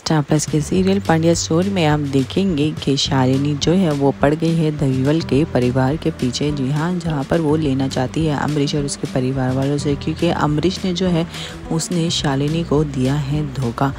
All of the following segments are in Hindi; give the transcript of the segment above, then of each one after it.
स्टार प्लस के सीरियल पांड्या स्टोर में आप देखेंगे कि शालिनी जो है वो पड़ गई है दहीवल के परिवार के पीछे। जी हाँ जहाँ पर वो लेना चाहती है अमरीश और उसके परिवार वालों से, क्योंकि अमरीश ने जो है उसने शालिनी को दिया है धोखा।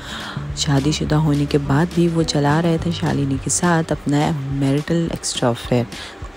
शादीशुदा होने के बाद भी वो चला रहे थे शालिनी के साथ अपना मैरिटल एक्स्ट्रा अफेयर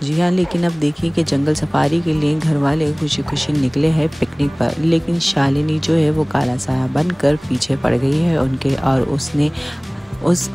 जी हाँ लेकिन अब देखिए कि जंगल सफारी के लिए घर वाले खुशी खुशी निकले हैं पिकनिक पर। लेकिन शालिनी जो है, वो काला साया बनकर पीछे पड़ गई है उनके और उसने, उस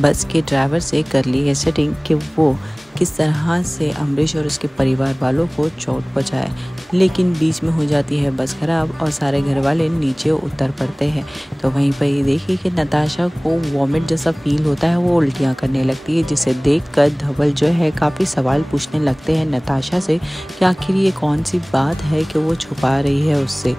बस के ड्राइवर से कर ली है सेटिंग कि वो किस तरह से अमरीश और उसके परिवार वालों को चोट पहुँचाए। लेकिन बीच में हो जाती है बस खराब और सारे घर वाले नीचे उतर पड़ते हैं। तो वहीं पर ये देखिए कि नताशा को वॉमिट जैसा फील होता है, वो उल्टियाँ करने लगती है, जिसे देखकर धवल जो है काफ़ी सवाल पूछने लगते हैं नताशा से कि आखिर ये कौन सी बात है कि वो छुपा रही है उससे।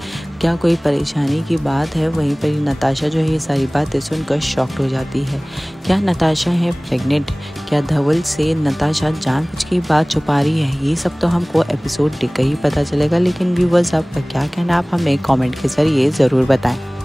क्या कोई परेशानी की बात है? वहीं पर नताशा जो है ये सारी बातें सुनकर शॉक्ड हो जाती है। क्या नताशा है। प्रेग्नेंट क्या धवल से नताशा जानबूझ की बात छुपा रही है? ये सब तो हमको एपिसोड देख ही पता चलेगा, लेकिन व्यूवर्स आपका क्या कहना आप हमें कमेंट के ज़रिए ज़रूर बताएँ।